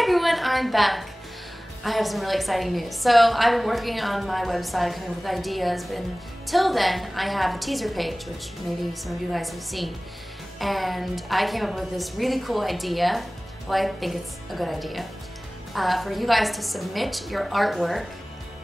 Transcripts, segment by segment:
Everyone, I'm back. I have some really exciting news. So I've been working on my website, coming up with ideas, but until then I have a teaser page, which maybe some of you guys have seen. And I came up with this really cool idea, well I think it's a good idea, uh, for you guys to submit your artwork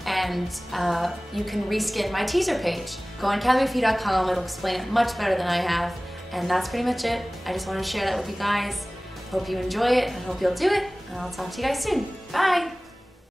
and uh, you can reskin my teaser page. Go on academyofyou.com, it'll explain it much better than I have. And that's pretty much it. I just want to share that with you guys. Hope you enjoy it and hope you'll do it. And I'll talk to you guys soon. Bye!